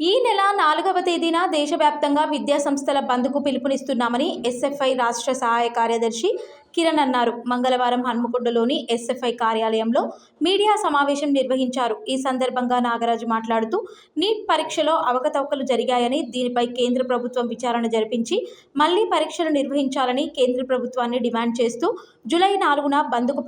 ఈ నెల నాలుగవ తేదీన దేశవ్యాప్తంగా విద్యా సంస్థల బంద్కు పిలుపునిస్తున్నామని ఎస్ఎఫ్ఐ రాష్ట్ర సహాయ కార్యదర్శి కిరణ్ అన్నారు. మంగళవారం హన్మకొండలోని ఎస్ఎఫ్ఐ కార్యాలయంలో మీడియా సమావేశం నిర్వహించారు. ఈ సందర్భంగా నాగరాజు మాట్లాడుతూ నీట్ పరీక్షలో అవకతవకలు జరిగాయని దీనిపై కేంద్ర ప్రభుత్వం విచారణ జరిపించి మళ్ళీ పరీక్షలు నిర్వహించాలని కేంద్ర ప్రభుత్వాన్ని డిమాండ్ చేస్తూ జూలై నాలుగున బంద్కు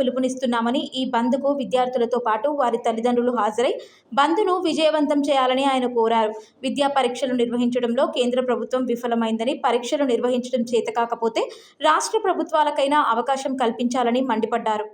పిలుపునిస్తున్నామని ఈ బంద్కు విద్యార్థులతో పాటు వారి తల్లిదండ్రులు హాజరై బంద్ను విజయవంతం చేయాలని ఆయన కోరారు. విద్యా పరీక్షలు నిర్వహించడంలో కేంద్ర ప్రభుత్వం విఫలమైందని పరీక్షలు నిర్వహించడం చేతకాకపోతే రాష్ట్ర ప్రభుత్వాలకైనా అవకాశం కల్పించాలని మండిపడ్డారు.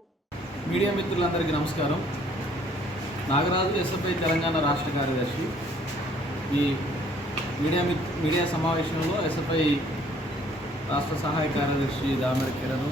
మీడియా మిత్రులందరికీ నమస్కారం. నాగరాజు ఎస్ఎఫ్ఐ తెలంగాణ రాష్ట్ర కార్యదర్శి. ఈ మీడియా మీడియా సమావేశంలో ఎస్ఎఫ్ఐ రాష్ట్ర సహాయ కార్యదర్శి దామెర కిరణ్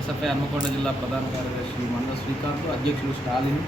ఎస్ఎఫ్ఐ హన్మకొండ జిల్లా ప్రధాన కార్యదర్శి మంద శ్రీకాంత్ అధ్యక్షులు స్టాలిన్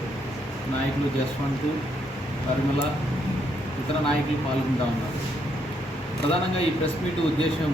నాయకులు జస్వంత్ పరిమళ ఇతర నాయకులు పాల్గొంటా ఉన్నారు. ప్రధానంగా ఈ ప్రెస్ మీట్ ఉద్దేశం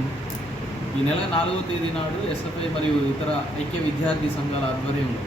ఈ నెల నాలుగో తేదీ నాడు ఎస్ఎఫ్ఐ మరియు ఇతర ఐక్య విద్యార్థి సంఘాల ఆధ్వర్యంలో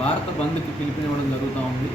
భారత బంద్కి పిలుపునివ్వడం జరుగుతూ ఉంది.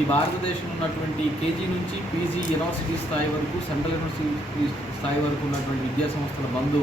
ఈ భారతదేశంలో ఉన్నటువంటి కేజీ నుంచి పీజీ యూనివర్సిటీ స్థాయి వరకు సెంట్రల్ యూనివర్సిటీ స్థాయి వరకు ఉన్నటువంటి విద్యా సంస్థల బంధు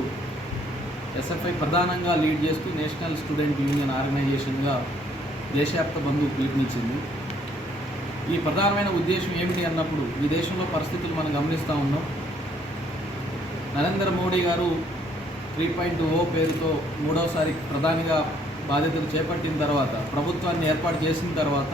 ఎస్ఎఫ్ఐ ప్రధానంగా లీడ్ చేస్తూ నేషనల్ స్టూడెంట్ యూనియన్ ఆర్గనైజేషన్గా దేశవ్యాప్త బంధు పిలుపునిచ్చింది. ఈ ప్రధానమైన ఉద్దేశం ఏమిటి అన్నప్పుడు ఈ దేశంలో పరిస్థితులు మనం గమనిస్తూ ఉన్నాం. నరేంద్ర మోడీ గారు త్రీ పాయింట్ ఓ పేరుతో మూడవసారి ప్రధానిగా బాధ్యతలు చేపట్టిన తర్వాత ప్రభుత్వాన్ని ఏర్పాటు చేసిన తర్వాత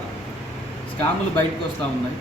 స్కాములు బయటకు వస్తూ ఉన్నాయి.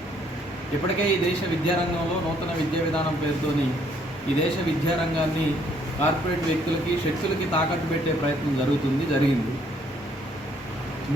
ఇప్పటికే ఈ దేశ విద్యారంగంలో నూతన విద్యా విధానం పేరుతోని ఈ దేశ విద్యారంగాన్ని కార్పొరేట్ వ్యక్తులకి శక్తులకి తాకట్టు పెట్టే ప్రయత్నం జరుగుతుంది జరిగింది.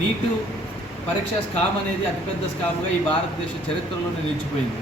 నీటు పరీక్ష స్కామ్ అనేది అతిపెద్ద స్కామ్గా ఈ భారతదేశ చరిత్రలోనే నిలిచిపోయింది.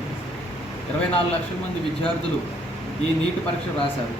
ఇరవై నాలుగు లక్షల మంది విద్యార్థులు ఈ నీటి పరీక్ష రాశారు.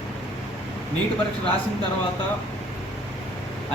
నీటి పరీక్ష రాసిన తర్వాత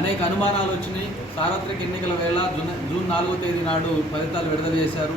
అనేక అనుమానాలు వచ్చినాయి. సార్వత్రిక ఎన్నికల వేళ జూన్ జూన్ నాలుగో తేదీ నాడు ఫలితాలు విడుదల చేశారు.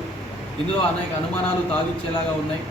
ఇందులో అనేక అనుమానాలు తావిచ్చేలాగా ఉన్నాయి.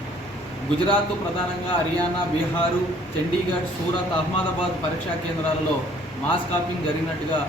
గుజరాత్ ప్రధానంగా హర్యానా బీహారు చండీగఢ్ సూరత్ అహ్మదాబాద్ పరీక్షా కేంద్రాలలో మాస్ కాపింగ్ జరిగినట్టుగా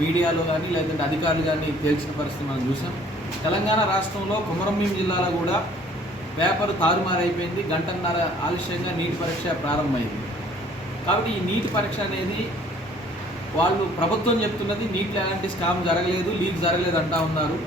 మీడియాలో కానీ లేదంటే అధికారులు కానీ తేల్చిన పరిస్థితి మనం చూసాం. తెలంగాణ రాష్ట్రంలో కుమరంభీం జిల్లాలో కూడా పేపర్ తారుమారైపోయింది. గంటన్నర ఆలస్యంగా నీటి పరీక్ష ప్రారంభమైంది. కాబట్టి ఈ నీటి పరీక్ష అనేది వాళ్ళు ప్రభుత్వం చెప్తున్నది నీటిలో ఎలాంటి స్కామ్ జరగలేదు లీక్ జరగలేదు అంటా ఉన్నారు.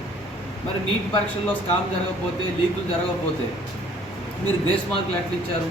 మరి నీటి పరీక్షల్లో స్కామ్ జరగకపోతే లీకులు జరగకపోతే మీరు గ్రేస్ మార్కులు ఎట్లా ఇచ్చారు?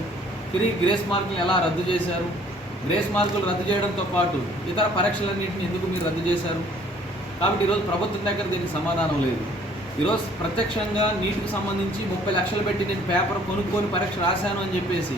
తిరిగి గ్రేస్ మార్కులు ఎలా రద్దు చేశారు? గ్రేస్ మార్కులు రద్దు చేయడంతో పాటు ఇతర పరీక్షలన్నింటిని ఎందుకు మీరు రద్దు చేశారు? కాబట్టి ఈరోజు ప్రభుత్వం దగ్గర దీనికి సమాధానం లేదు. ఈరోజు ప్రత్యక్షంగా నీటికి సంబంధించి ముప్పై లక్షలు పెట్టి నేను పేపర్ కొనుక్కొని పరీక్ష రాశాను అని చెప్పేసి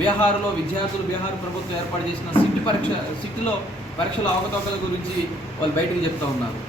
బీహార్లో విద్యార్థులు బీహార్ ప్రభుత్వం ఏర్పాటు చేసిన సిట్ పరీక్ష సిట్లో పరీక్షల అవకతవకల గురించి వాళ్ళు బయటకు చెప్తా ఉన్నారు.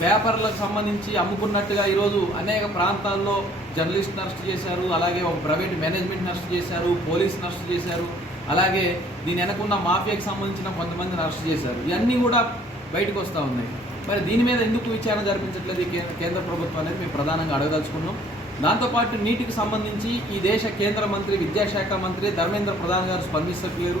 పేపర్లకు సంబంధించి అమ్ముకున్నట్టుగా ఈరోజు అనేక ప్రాంతాల్లో జర్నలిస్ట్ నష్టం చేశారు అలాగే ఒక ప్రైవేట్ మేనేజ్మెంట్ నష్టం చేశారు పోలీస్ నష్టం చేశారు. అలాగే దీని వెనకున్న మాఫియాకి సంబంధించిన కొంతమందిని అరెస్ట్ చేశారు. ఇవన్నీ కూడా బయటకు వస్తూ ఉన్నాయి. మరి దీని మీద ఎందుకు విచారణ జరిపించట్లేదు కేంద్ర ప్రభుత్వం అనేది మేము ప్రధానంగా అడగదలుచుకున్నాం. దాంతోపాటు నీటికి సంబంధించి ఈ దేశ కేంద్ర మంత్రి విద్యాశాఖ మంత్రి ధర్మేంద్ర ప్రధాన్ గారు స్పందిస్తలేరు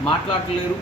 మాట్లాడలేరు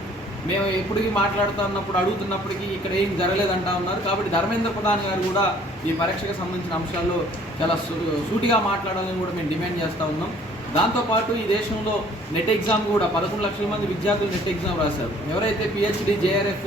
మేము ఎప్పటికీ మాట్లాడుతున్నప్పుడు అడుగుతున్నప్పటికీ ఇక్కడ ఏం జరగలేదంటా ఉన్నారు. కాబట్టి ధర్మేంద్ర ప్రధాన్ గారు కూడా ఈ పరీక్షకు సంబంధించిన అంశాల్లో చాలా సూ- సూటిగా మాట్లాడాలని కూడా మేము డిమాండ్ చేస్తూ ఉన్నాం. దాంతోపాటు ఈ దేశంలో నెట్ ఎగ్జామ్ కూడా పదకొండు లక్షల మంది విద్యార్థులు నెట్ ఎగ్జామ్ రాశారు. ఎవరైతే పిహెచ్డి జేఆర్ఎఫ్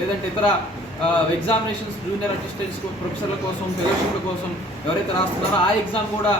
లేదంటే ఇతర ఎగ్జామినేషన్స్ జూనియర్ అసిస్టెంట్స్ ప్రొఫెసర్ల కోసం ఫెలోషిప్ల కోసం ఎవరైతే రాస్తున్నారో ఆ ఎగ్జామ్ కూడా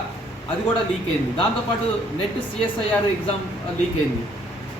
అది కూడా లీక్ అయింది. దాంతోపాటు నెట్ సిఎస్ఐఆర్ ఎగ్జామ్ లీక్ అయింది.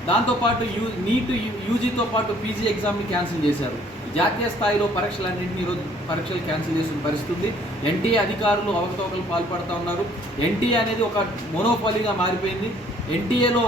దాంతోపాటు యూ నీట్ యూజీతో పాటు పీజీ ఎగ్జామ్ని క్యాన్సిల్ చేశారు. జాతీయ స్థాయిలో పరీక్షలన్నింటినీ ఈరోజు పరీక్షలు క్యాన్సిల్ చేసిన పరిస్థితి. ఉంది ఎన్టీఏ అధికారులు అవకతవకలు పాల్పడుతూ ఉన్నారు. ఎన్టీఏ అనేది ఒక మోనోపాలీగా మారిపోయింది. ఎన్టీఏలో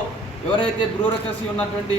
ఎవరైతే బ్యూరోక్రసీ ఉన్నటువంటి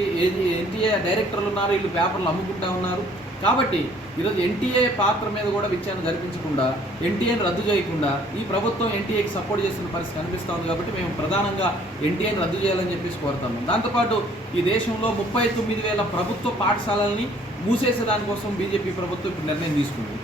ఎన్టీఏ డైరెక్టర్లు ఉన్నారో వీళ్ళు పేపర్లు అమ్ముకుంటా ఉన్నారు. కాబట్టి ఈరోజు ఎన్టీఏ పాత్ర మీద కూడా విచారణ జరిపించకుండా ఎన్టీఏని రద్దు చేయకుండా ఈ ప్రభుత్వం ఎన్టీఏకి సపోర్ట్ చేస్తున్న పరిస్థితి కనిపిస్తూ ఉంది కాబట్టి మేము ప్రధానంగా ఎన్టీఏని రద్దు చేయాలని చెప్పేసి కోరుతాము. దాంతోపాటు ఈ దేశంలో ముప్పై తొమ్మిది వేల ప్రభుత్వ పాఠశాలల్ని మూసేసే దానికోసం బీజేపీ ప్రభుత్వం ఇప్పుడు నిర్ణయం తీసుకుంది.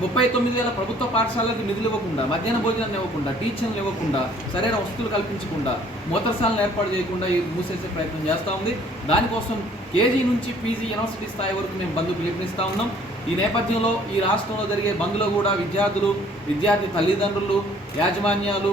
ముప్పై తొమ్మిది వేల ప్రభుత్వ పాఠశాలలకు నిధులు ఇవ్వకుండా మధ్యాహ్న భోజనాలు ఇవ్వకుండా టీచర్లు ఇవ్వకుండా సరైన వసతులు కల్పించకుండా మూత్రశాలను ఏర్పాటు చేయకుండా ఇది మూసేసే ప్రయత్నం చేస్తూ ఉంది. దానికోసం కేజీ నుంచి పీజీ యూనివర్సిటీ స్థాయి వరకు మేము బంధు పిలుపునిస్తూ ఉన్నాం. ఈ నేపథ్యంలో ఈ రాష్ట్రంలో జరిగే బంద్లో కూడా విద్యార్థులు విద్యార్థి తల్లిదండ్రులు యాజమాన్యాలు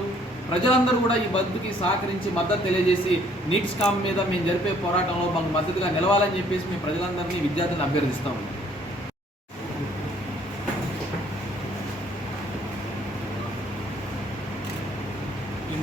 ప్రజలందరూ కూడా ఈ బంద్కి సహకరించి మద్దతు తెలియజేసి నీట్ స్కామ్ మీద మేము జరిపే పోరాటంలో మాకు మద్దతుగా నిలవాలని చెప్పేసి మేము ప్రజలందరినీ విద్యార్థులను అభ్యర్థిస్తాము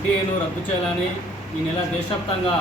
ఎన్టీఏను రద్దు చేయాలని ఈ నెల దేశవ్యాప్తంగా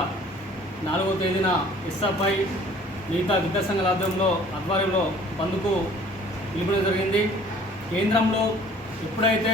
నాలుగో తేదీన ఎస్ఎఫ్ఐ మిగతా విద్యాసంఘాల ఆధ్వర్యంలో ఆధ్వర్యంలో బంద్కు పిలుపుని జరిగింది. కేంద్రంలో ఎప్పుడైతే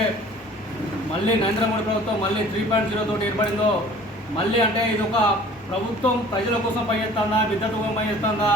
మళ్ళీ నరేంద్ర మోడీ ప్రభుత్వం మళ్ళీ త్రీ పాయింట్ జీరో తోటి ఏర్పడిందో మళ్ళీ అంటే ఇది ఒక ప్రభుత్వం ప్రజల కోసం పనిచేస్తుందా విద్యార్థుల కోసం పనిచేస్తుందా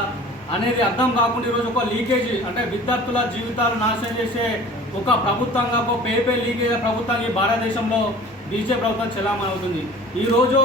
అనేది అర్థం కాకుండా ఈరోజు ఒక లీకేజ్ అంటే విద్యార్థుల జీవితాలు నాశనం చేసే ఒక ప్రభుత్వంగా ఒక పేపే లీకేజ్ ప్రభుత్వానికి ఈ భారతదేశంలో బీజేపీ ప్రభుత్వం చెలామణి అవుతుంది ఈరోజు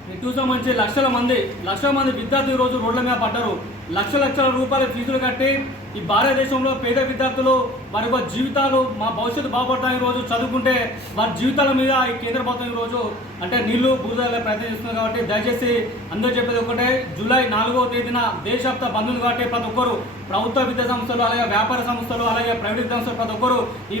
చూసాం మంచి లక్షల మంది లక్షల మంది విద్యార్థులు ఈరోజు రోడ్ల మీద పడ్డారు. లక్ష లక్షల రూపాయల ఫీజులు కట్టి ఈ భారతదేశంలో పేద విద్యార్థులు వారి యొక్క జీవితాలు మా భవిష్యత్తు బాగుపడతాయి రోజు చదువుకుంటే వారి జీవితాల మీద ఈ కేంద్ర ప్రభుత్వం ఈరోజు అంటే నీళ్ళు బూరదలే ప్రయత్నం చేస్తుంది కాబట్టి దయచేసి అందరూ చెప్పేది ఒకటే జూలై నాలుగో తేదీన దేశవ్యాప్త బంద్ కాబట్టి ప్రతి ఒక్కరు ప్రభుత్వ విద్యా సంస్థలు అలాగే వ్యాపార సంస్థలు అలాగే ప్రైవేట్ సంస్థలు ప్రతి ఒక్కరు ఈ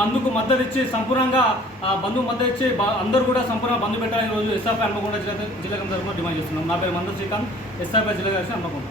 బంద్కు మద్దతు ఇచ్చి సంపూర్ణంగా ఆ మద్దతు ఇచ్చి అందరూ కూడా సంపూర్ణ బంధు పెట్టాలని రోజు ఎస్ఆర్పై హన్మకొండ జిల్లా జిల్లా తరఫున డిమాండ్ చేస్తున్నాం. నా పేరు మందర్ శ్రీకాంత్ ఎస్ఆర్పై జిల్లా కలిసి హన్మకొండ.